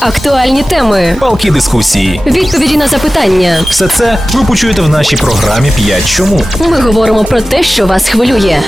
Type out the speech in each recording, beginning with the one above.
Актуальні теми, палки дискусії, відповіді на запитання. Все це ви почуєте в нашій програмі «5 чому. Ми говоримо про те, що вас хвилює.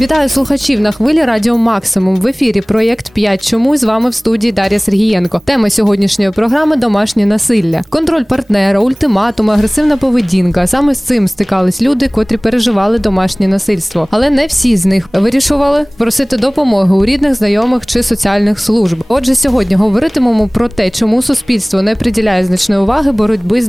Вітаю слухачів на хвилі Радіо Максимум в ефірі. Проєкт «5 чому з вами в студії Дар'я Сергієнко. Тема сьогоднішньої програми домашнє насилля, контроль партнера, ультиматум, агресивна поведінка. Саме з цим стикались люди, котрі переживали домашнє насильство. Але не всі з них вирішували просити допомоги у рідних, знайомих чи соціальних служб. Отже, сьогодні говоритимемо про те, чому суспільство не приділяє значної уваги боротьби з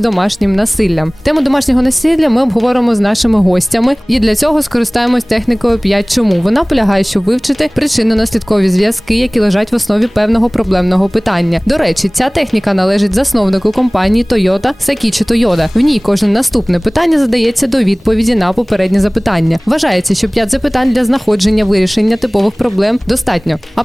домашнім насиллям. Тему домашнього насилля ми обговоримо з нашими гостями, і для цього скористаємось технікою «5 Чому вона полягає, щоб вивчити причинно-наслідкові зв'язки, які лежать в основі певного проблемного питання. До речі, ця техніка належить засновнику компанії Toyota Сакічі Тойода. В ній кожне наступне питання задається до відповіді на попереднє запитання. Вважається, що п'ять запитань для знаходження вирішення типових проблем достатньо. А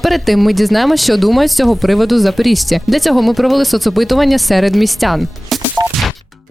перед тим ми дізнаємося, що думають з цього приводу запоріжці. Для цього ми провели соцопитування серед містян.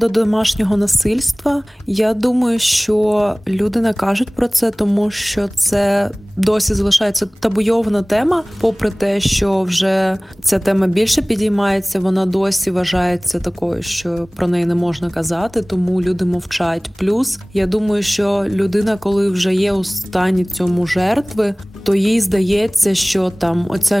До домашнього насильства. Я думаю, що люди не кажуть про це, тому що це досі залишається табуйована тема, попри те, що вже ця тема більше підіймається, вона досі вважається такою, що про неї не можна казати, тому люди мовчать. Плюс я думаю, що людина, коли вже є у стані цьому жертви, то їй здається, що там оця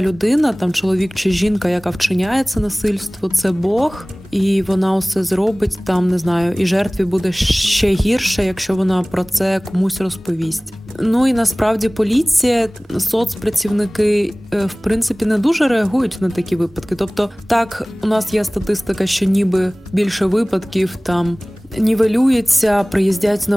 людина, там чоловік чи жінка, яка вчиняє це насильство, це Бог, і вона усе зробить там, не знаю, і жертві буде ще гірше, якщо вона про це комусь розповість. Ну і насправді поліція, соцпрацівники е, в принципі не дуже реагують на такі випадки. Тобто, так у нас є статистика, що ніби більше випадків там нівелюється, приїздять на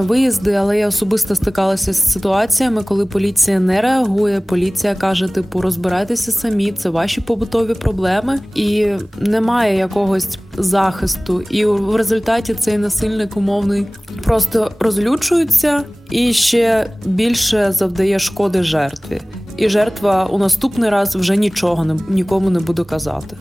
виїзди, але я особисто стикалася з ситуаціями, коли поліція не реагує. Поліція каже: типу, розбирайтеся самі, це ваші побутові проблеми, і немає якогось захисту. І в результаті цей насильник умовний просто розлючується і ще більше завдає шкоди жертві. І жертва у наступний раз вже нічого не нікому не буде казати.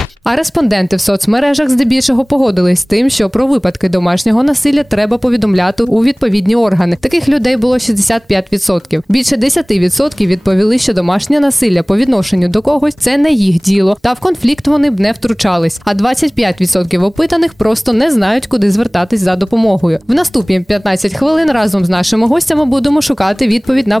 А респонденти в соцмережах здебільшого погодились з тим, що про випадки домашнього насилля треба повідомляти у відповідні органи. Таких людей було 65%. Більше 10% відповіли, що домашнє насилля по відношенню до когось це не їх діло, та в конфлікт вони б не втручались. А 25% опитаних просто не знають, куди звертатись за допомогою. В наступні 15 хвилин разом з нашими гостями будемо шукати відповідь на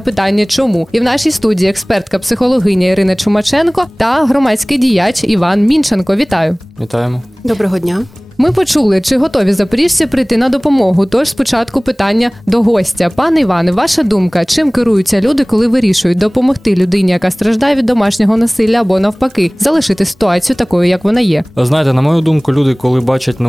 питання, чому і в нашій студії експертка психологиня Ірина Чумаченко та громадський діяч Іван Мінченко. Вітаю! Вітаємо. Доброго дня. Ми почули, чи готові запоріжці прийти на допомогу. Тож спочатку питання до гостя. Пане Іване, ваша думка, чим керуються люди, коли вирішують допомогти людині, яка страждає від домашнього насилля або навпаки, залишити ситуацію такою, як вона є? Знаєте, на мою думку, люди, коли бачать на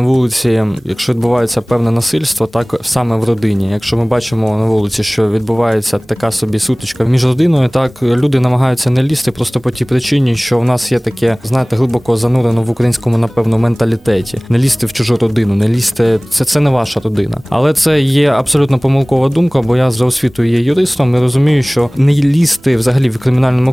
вулиці, якщо відбувається певне насильство, так саме в родині. Якщо ми бачимо на вулиці, що відбувається така собі сутичка між родиною, так люди намагаються не лізти просто по тій причині, що в нас є таке, знаєте, глибоко занурено в українському, напевно, менталітеті. Не лізти лізьте в чужу родину, не лізьте, це це не ваша родина. Але це є абсолютно помилкова думка, бо я за освітою є юристом і розумію, що не лізти взагалі в кримінальному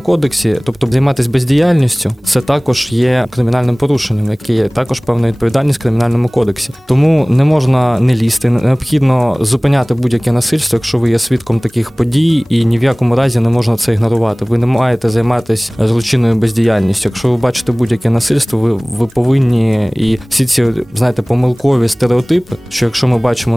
кодексі, тобто займатися бездіяльністю, це також є кримінальним порушенням, яке є також певна відповідальність в кримінальному кодексі. Тому не можна не лізти, необхідно зупиняти будь-яке насильство, якщо ви є свідком таких подій, і ні в якому разі не можна це ігнорувати. Ви не маєте займатися злочинною бездіяльністю. Якщо ви бачите будь-яке насильство, ви, ви повинні і всі ці знаєте, помилкові стереотипи, що якщо ми бачимо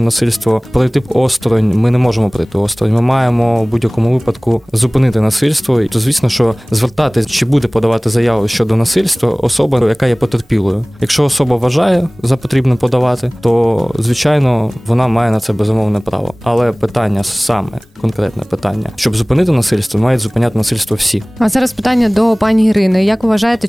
насильство пройти осторонь, ми не можемо пройти осторонь. Ми маємо в будь-якому випадку зупинити насильство. І то звісно, що звертатись чи буде подавати заяву щодо насильства особа, яка є потерпілою. Якщо особа вважає за потрібно подавати, то звичайно вона має на це безумовне право. Але питання саме конкретне питання, щоб зупинити насильство, мають зупиняти насильство всі. А зараз питання до пані Ірини. Як вважаєте,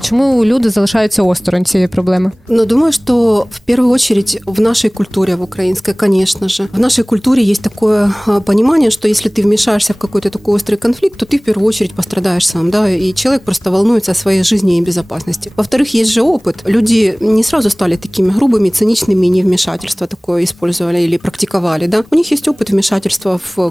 чому люди залишаються осторонь цієї проблеми? Ну думаю, що в первую очередь в нашей культуре, в украинской, конечно же. В нашей культуре есть такое понимание, что если ты вмешаешься в какой-то такой острый конфликт, то ты в первую очередь пострадаешь сам, да, и человек просто волнуется о своей жизни и безопасности. Во-вторых, есть же опыт. Люди не сразу стали такими грубыми, циничными, не вмешательство такое использовали или практиковали, да. У них есть опыт вмешательства в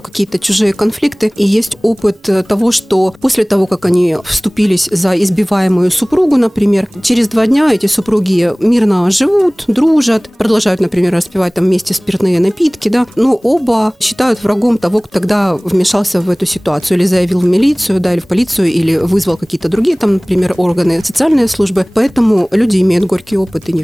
какие-то чужие конфликты, и есть опыт того, что после того, как они вступились за избиваемую супругу, например, через два дня эти супруги мирно живут, дружат, продолжают, например, распивать там вместе спиртные напитки, да, но оба считают врагом того, кто тогда вмешался в эту ситуацию или заявил в милицию, да, или в полицию, или вызвал какие-то другие там, например, органы социальные службы. Поэтому люди имеют горький опыт и не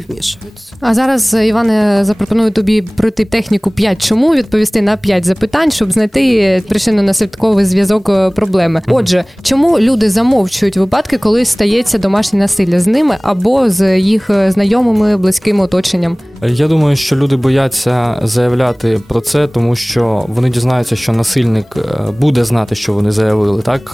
вмешиваются. А зараз, е, Іване, запропоную тобі пройти техніку 5 чому, відповісти на 5 запитань, щоб знайти причинно-наслідковий зв'язок е, проблеми. Отже, чому люди замовчують випадки, коли стається домашнє насилля з ними або з їх е, знайомими, близьким Оточенням? Я думаю, що люди бояться заявляти про це, тому що вони дізнаються, що насильник е, буде знати, що вони заявили, так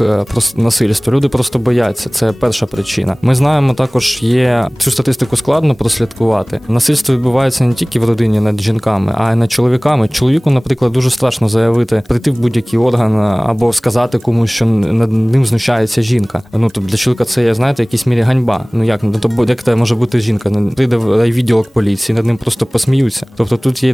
е, про насильство. Люди просто бояться. Це перша причина. Ми знаємо, також є цю статистику складно прослідкувати. Насильство відбувається не тільки в родині над жінками, а й над чоловіками. Чоловіку, наприклад, дуже страшно заявити, прийти в будь-який орган е, або сказати комусь, що над ним знущається жінка. Ну тобто для чоловіка це є, знаєте, в якійсь мірі ганьба. Ну як ну то як це може бути жінка? Ну, прийде в райвідділок поліції, над ним просто посміються. Тобто тут є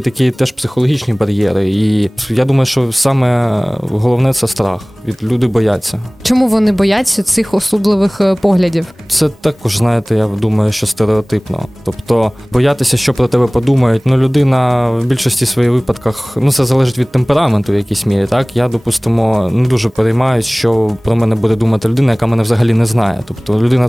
такі теж психологічні бар'єри, і я думаю, що саме головне це страх. Від люди бояться. Чому вони бояться цих особливих е, поглядів? Це також, знаєте, я думаю, що стереотипно. Тобто боятися, що про тебе подумають. Ну, людина в більшості своїх випадках, ну це залежить від темпераменту в якійсь мірі. Так я допустимо не дуже переймаюсь, що про мене буде думати людина, яка мене взагалі не знає. Тобто людина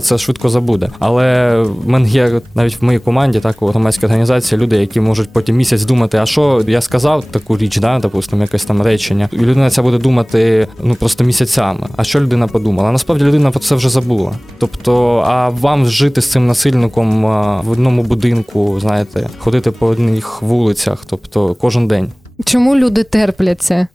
це швидко забуде. Але є навіть в моїй команді, так у громадській організації, люди, які можуть потім місяць думати, а що я сказав таку річ, да, допустимо, якесь там речення. І людина ця буде думати ну просто місяцями. А що людина подумала? А насправді людина про це вже забула. Тобто, а вам жити з цим насильником в одному будинку, знаєте, ходити по одних вулицях, тобто кожен день. Чому люди терплять це?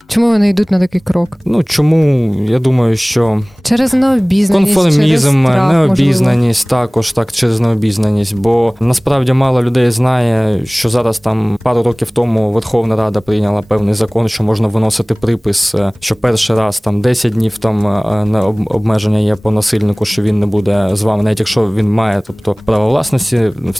Чому вони йдуть на такий крок? Ну чому я думаю, що Через необізнаність, через конформізм, страх, необізнаність також так через необізнаність. Бо насправді мало людей знає, що зараз там пару років тому Верховна Рада прийняла певний закон, що можна виносити припис, е, що перший раз там 10 днів там е, на обмеження є по насильнику, що він не буде з вами, навіть якщо він має, тобто право власності в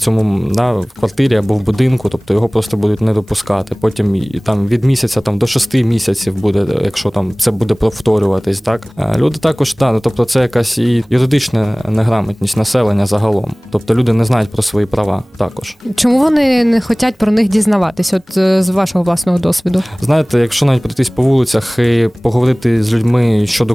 цьому да, в квартирі або в будинку, тобто його просто будуть не допускати. Потім і там від місяця там до 6 місяців буде, якщо там це буде повторюватись, так Е, люди також да, ну, тобто це якась і юридична неграмотність населення загалом. Тобто люди не знають про свої права також. Чому вони не хочуть про них дізнаватись? От е, з вашого власного досвіду? Знаєте, якщо навіть пройтись по вулицях і поговорити з людьми щодо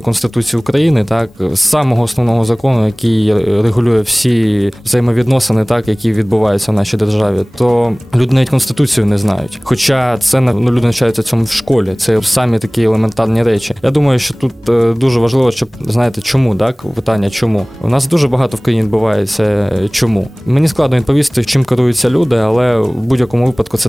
Конституції України, так з самого основного закону, який регулює всі взаємовідносини, так які відбуваються в нашій державі, то люди навіть конституцію не знають. Хоча це ну, люди навчаються цьому в школі. Це самі такі елементарні речі. Я думаю, що тут е, дуже важливо, щоб знаєте, чому так питання, чому у нас дуже багато в країні відбувається. е, Чому мені складно відповісти, чим керуються люди, але в будь-якому випадку це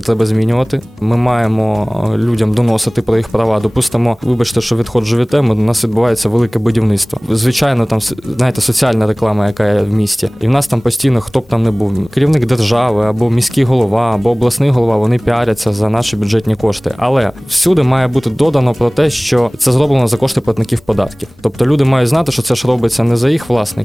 треба змінювати. Ми маємо е, людям доносити про їх права. Допустимо, вибачте, що відходжу від теми. У нас відбувається велике будівництво. Звичайно, там знаєте, соціальна реклама, яка є в місті, і в нас там постійно хто б там не був, керівник держави або міський голова, або обласний голова. Вони піаряться за наші бюджетні кошти. Але всюди має бути додано про те, що це зроблено за кошти платників податків. Тобто люди мають знати, що це ж робиться не за їх власний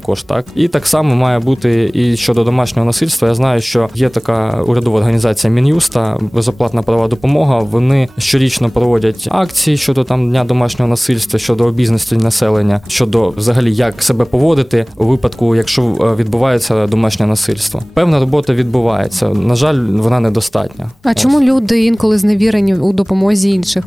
кошт, так і так само має бути і щодо домашнього насильства. Я знаю, що є така урядова організація Мін'юста, безоплатна права допомога. Вони щорічно проводять акції щодо там дня домашнього насильства, щодо обізнаності населення, щодо взагалі як себе поводити у випадку, якщо е, відбувається домашнє насильство. Певна робота відбувається. На жаль, вона недостатня. А Ось. чому люди інколи зневірені у допомозі інших?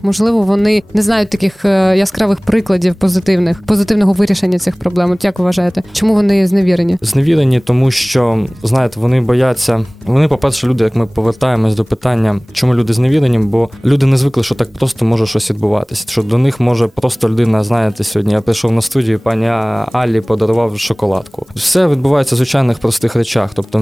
Можливо, вони не знають таких е, яскравих прикладів позитивних, позитивного вирішення цих проблем. От як вважаєте, чому вони зневірені? Зневірені, тому що знаєте, вони бояться. Вони, по-перше, люди, як ми повертаємось до питання, чому люди зневірені, бо люди не звикли, що так просто може щось відбуватися. Що до них може просто людина, знаєте, сьогодні я прийшов на студію, пані Аллі подарував шоколадку. Все відбувається в звичайних простих речах. Тобто, в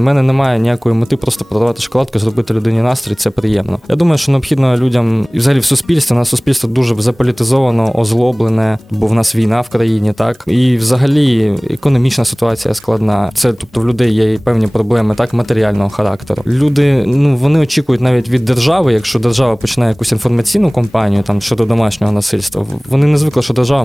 мене немає ніякої мети просто продавати шоколадку, зробити людині настрій. Це приємно. Я думаю, що необхідно людям і взагалі в суспільстві. У нас суспільство дуже заполітизовано, озлоблене, бо в нас війна в країні, так і взагалі економічна ситуація складна. Це тобто в людей є певні проблеми, так матеріального характеру. Люди ну вони очікують навіть від держави, якщо держава починає якусь інформаційну кампанію там щодо домашнього насильства. Вони не звикли, що держава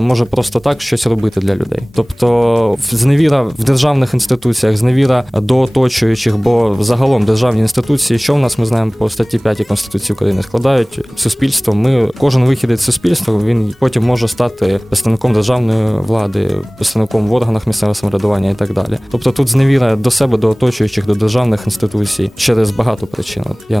може просто так щось робити для людей. Тобто зневіра в державних інституціях, зневіра до оточуючих, бо загалом державні інституції, що в нас ми знаємо по статті 5 Конституції України, складають суспільством. Ми кожен вихідець суспільства він потім може стати представником державної влади, представником в органах місцевого самоврядування і так далі. Тобто тут зневіра до себе, до оточуючих, до державних інституцій через багато причин. Я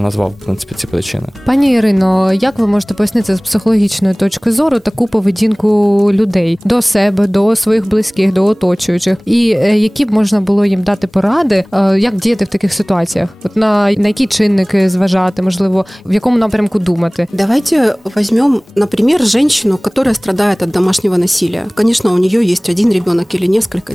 назвав в принципі ці причини. Пані Ірино, як ви можете пояснити з психологічної точки зору таку поведінку людей до себе, до своїх близьких, до оточуючих, і е, які б можна було їм дати поради, е, як діяти в таких ситуаціях? От на, на які чинники зважати, можливо, в якому напрямку думати? Давайте возьмем, например, женщину, которая страдает от домашнего насилия. Конечно, у нее есть один ребенок или несколько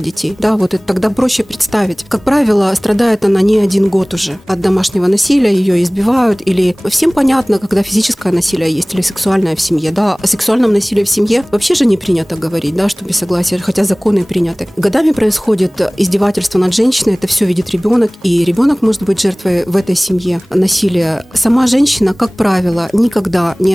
детей. Да, вот это тогда проще представить. Как правило, страдает она не один год уже от домашнего насилия, ее избивают, или всем понятно, когда физическое насилие есть или сексуальное в семье. Да, о сексуальном насилии в семье вообще же не принято говорить, да, что без согласия, хотя законы приняты. Годами происходит издевательство над женщиной, это все видит ребенок, и ребенок может быть жертвой в этой семье насилия. Сама женщина, как правило, никогда не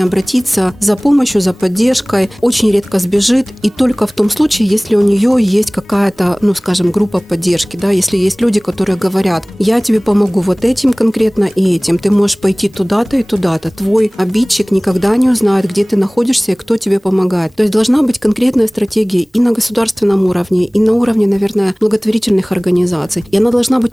обратится за помощью, за поддержкой, очень редко сбежит, и только в том случае, если у нее есть какая-то, ну, скажем, группа поддержки, да, если есть люди, которые говорят, я тебе помогу вот этим конкретно и этим, ты можешь пойти туда-то и туда-то, твой обидчик никогда не узнает, где ты находишься и кто тебе помогает. То есть должна быть конкретная стратегия и на государственном уровне, и на уровне, наверное, благотворительных организаций. И она должна быть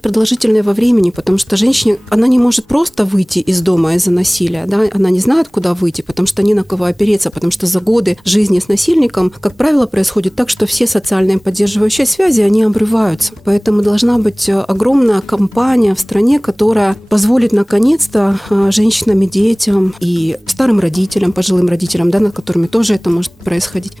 продолжительной во времени, потому что женщина, она не может просто выйти из дома из-за насилия, да, она не знает, куда выйти, потому что не на кого опереться, потому что за годы жизни с насильником, как правило, происходит так, что все социальные поддерживающие связи, они обрываются. Поэтому должна быть э, огромная кампания в стране, которая позволит наконец-то э, женщинам и детям и старым родителям, пожилым родителям, да, над которыми тоже это может происходить,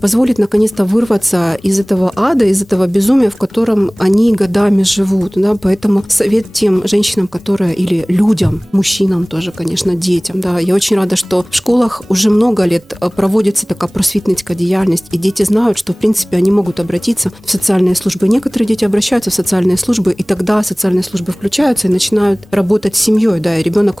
позволит наконец-то вырваться из этого ада, из этого безумия, в котором они годами живут. Да. Поэтому совет тем женщинам, которые или людям, мужчинам тоже, конечно, детям. Да. Я очень рада, что в школах уже много лет э, проводится такая просветницкая деятельность, и дети знают, что, в принципе, они могут обратиться в социальные службы. Некоторые дети обращаются в социальные службы, и тогда социальные службы включаются и начинают работать с семьей, да, и ребенок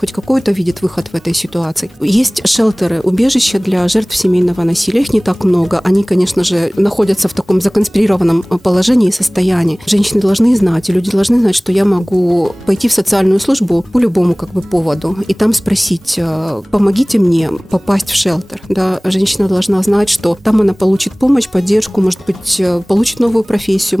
хоть какой-то видит выход в этой ситуации. Есть шелтеры, убежища для жертв семейного насилия, их не так много. Они, конечно же, находятся в таком законспирированном э, положении и состоянии. Женщины должны знать, и люди должны знать, что я могу пойти в социальную службу по любому как бы поводу и там спросить, э, помогите мне попасть в шелтер. Да, женщина должна знать, что там она получит помощь, поддержку, может быть, э, получит новую профессию,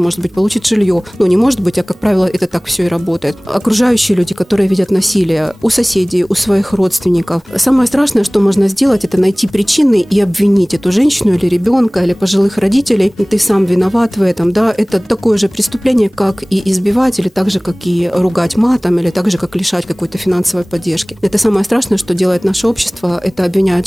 может быть, получит жилье. Ну, не может быть, а, как правило, это так все и работает. Окружающие люди, которые видят насилие у соседей, у своих родственников. Самое страшное, что можно сделать, это найти причины и обвинить эту женщину или ребенка, или пожилых родителей. Ты сам виноват в этом, да, это такое же преступление, как и избивать, или так же, как и ругать матом, или так же, как лишать какой-то финансовой поддержки. Это самое страшное, что делает наше общество, это обвиняет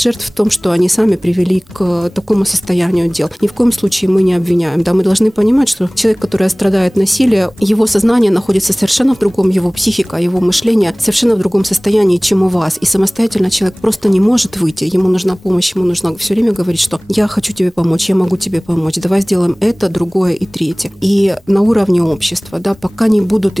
жертв в том, что они сами привели к такому состоянию дел. Ни в коем случае мы не обвиняем, да, мы должны понимать, что человек, который страдает насилием, его сознание находится совершенно в другом, его психика, его мышление совершенно в другом состоянии, чем у вас. И самостоятельно человек просто не может выйти. Ему нужна помощь, ему нужно все время говорить, что я хочу тебе помочь, я могу тебе помочь, давай сделаем это, другое и третье. И на уровне общества, да, пока не будут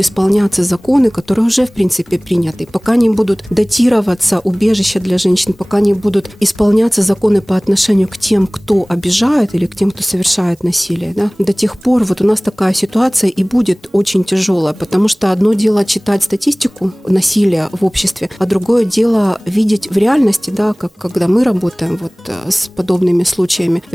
исполняться законы, которые уже, в принципе, приняты, пока не будут датироваться убежища для женщин, пока не будут исполняться законы по отношению к тем, кто обижает или к тем, кто совершает насилие, да, до тех пор вот у нас такая ситуация и будет очень тяжелая, потому что одно дело читать статистику насилия в обществе, а другое дело видеть в реальности, да, как когда мы работаем вот э, с подобными случаями, в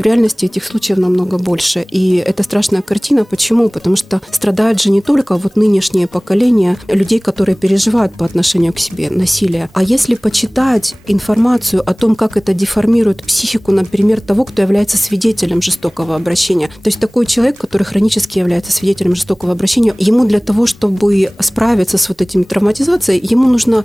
реальности этих случаев намного больше. И это страшная картина. Почему? Потому что страдают же не только вот нынешнее поколение людей, которые переживают по отношению к себе насилие, а если почитать информацию о том, как это деформирует психику, например, того, кто является свидетелем жестокого обращения. То есть такой человек, который хронически является свидетелем жестокого обращения, ему для того, чтобы справиться с вот этими травматизацией, ему нужно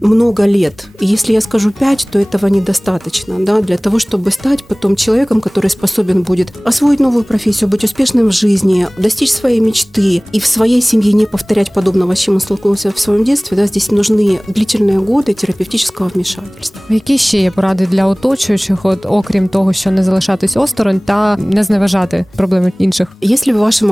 много лет. И если я скажу 5, то этого недостаточно, да, для того, чтобы стать потом человеком, который способен будет освоить новую профессию, быть успешным в жизни, достичь своей мечты и в своей семье не повторять подобного, с чем он столкнулся в своем детстве, да, здесь нужны длительные годы терапевтического вмешательства. Які ще є поради для оточуючих, от окрім того, що не залишатись осторонь та не зневажати проблеми інших? Если в вашем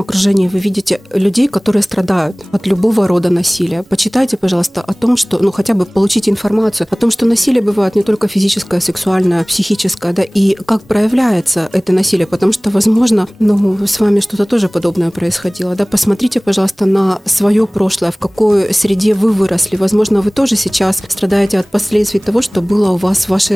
окружении вы видите людей, которые страдают от любого рода насилия, почитайте, пожалуйста, о том, что, ну, хотя бы получите информацию о том, что насилие бывает не только физическое, сексуальное, психическое, да, и как проявляется это насилие, потому что, возможно, ну, с вами что-то тоже подобное происходило, да, посмотрите, пожалуйста, на свое прошлое, в какой среде вы выросли, возможно, вы тоже сейчас страдаете от последствий того, что было у вас в вашей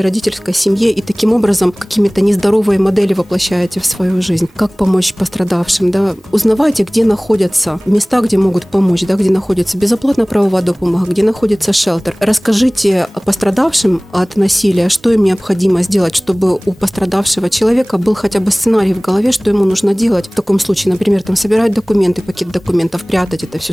родительской семье, и таким образом какими-то нездоровые модели воплощаете в свою жизнь. Как помочь пострадавшим, да? Узнавайте, где находятся места, где могут помочь, да, где находится безоплатная правовая допомога, где находится шелтер. Расскажите пострадавшим от насилия, что им необходимо сделать, чтобы у пострадавшего человека был хотя бы сценарий в голове, что ему нужно делать в таком случае. Например, там собирать документы, пакет документов, прятать это все,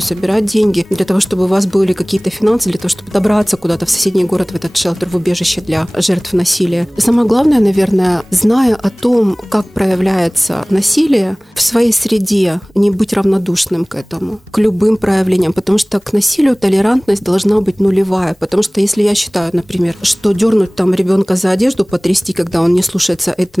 собирать деньги для того, чтобы у вас были какие-то финансы, для того, чтобы добраться куда-то в соседний город, в этот шелтер, в убежище для жертв насилия. Самое главное, наверное, зная о том, как проявляется насилие в своей среде, не быть равнодушным к этому, к любым проявлениям, потому что к насилию толерантность должна быть нулевая, потому что если я считаю, например, что дернуть там ребенка за одежду, потрясти, когда он не слушается, это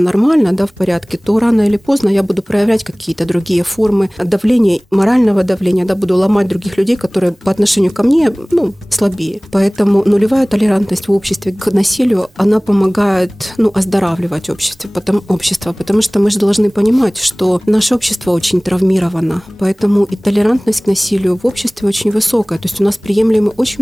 нормально, да, в порядке, то рано или поздно я буду проявлять какие-то другие формы давления, морального давления, да, буду ломать других людей, которые по отношению ко мне, ну, слабее. Поэтому нулевая толерантность в обществе к насилию, она помогает, ну, оздоравливать общество, потому, общество, потому что мы же должны понимать, что наше общество очень травмировано, поэтому и толерантность к насилию в обществе очень высокая. То есть у нас приемлемы очень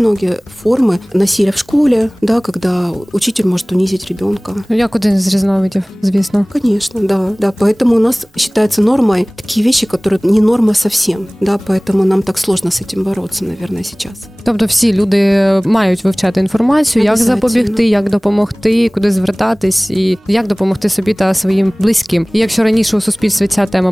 многие формы насилия в школе, да, когда учитель может унизить ребенка. Ну, як один з різновидів, звісно. Конечно, да, да. Поэтому у нас считается нормой такие вещи, которые не норма совсем, да, поэтому нам так сложно с этим бороться, наверное, сейчас. Тобто всі люди мають вивчати інформацію, як Обязательно. запобігти, як допомогти, куди звертатись, і як допомогти собі та своїм близьким. І якщо раніше у суспільстві ця тема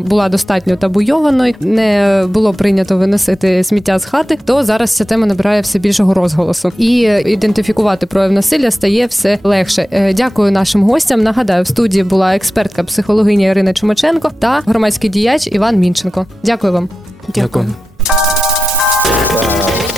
була достатньо табуйованою, не було прийнято виносити сміття з хати, то зараз ця тема набирає все більшого розголосу. І ідентифікувати прояв насилля стає все легше. Е, Дякую нашим гостям. Нагадаю, в студії була експертка психологиня Ірина Чумаченко та громадський діяч Іван Мінченко. Дякую вам. Дякую.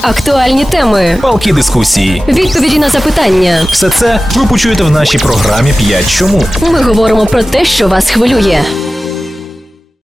Актуальні теми, палки дискусії. відповіді на запитання. Все це ви почуєте в нашій програмі «5 чому. Ми говоримо про те, що вас хвилює.